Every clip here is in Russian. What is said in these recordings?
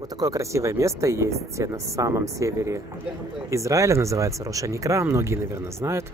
Вот такое красивое место есть на самом севере Израиля, называется Рошаникра, многие, наверное, знают.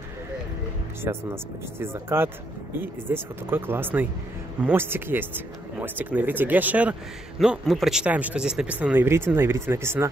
Сейчас у нас почти закат, и здесь вот такой классный мостик есть. Мостик на иврите Гешер, но мы прочитаем, что здесь написано на иврите. На иврите написано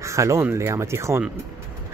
Халон Лиаматихон.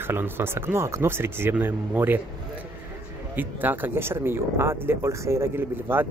Халон у нас окно, окно в Средиземное море. Итак, Гешер Мию Адле Ольхейрагиль Бильвад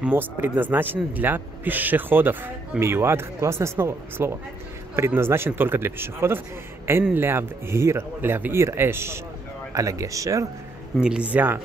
Мост предназначен для пешеходов. Миюад, классное слово. слово. Предназначен только для пешеходов. Эн лявир, лявир эш алягешер. Нельзя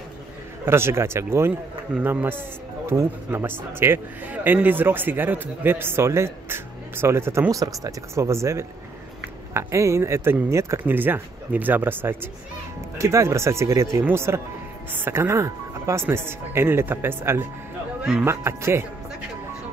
разжигать огонь на мосту, на мосте. Эн лизрок сигарет вепсолет. Псолет это мусор, кстати, как слово зевель. А эйн это нет, как нельзя. Нельзя бросать, кидать, бросать сигареты и мусор. Сакана, опасность. Эн летапес аль Мааке.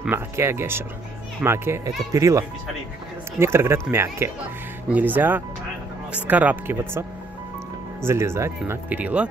Мааке гешер. Мааке – это перила. Некоторые говорят мяке. Нельзя вскарабкиваться, залезать на перила.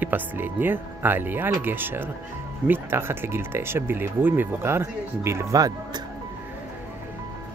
И последнее. Алия аль гешер. Митахат легильтеша билевуй мивугар бильвад.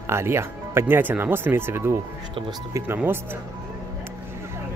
Алия. Поднятие на мост имеется в виду, чтобы вступить на мост.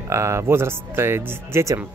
А, возраст э, детям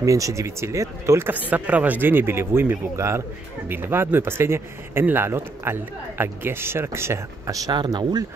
меньше 9 лет, только в сопровождении мивугар, бельва. Одно и последнее. Эн лалот аль агешер кше ашар науль.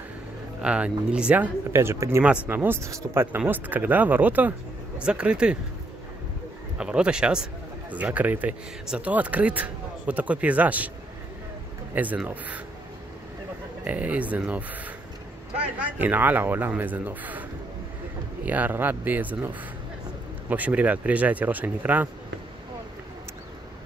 А, нельзя, опять же, подниматься на мост, вступать на мост, когда ворота закрыты. А ворота сейчас закрыты. Зато открыт вот такой пейзаж. Эзенов. Эзенов. Инала олам Эзенов. Я рабби Эзенов. В общем, ребят, приезжайте Роша Никра.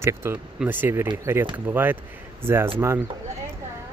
Те, кто на севере редко бывает, за Азман,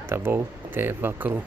того, те вокруг.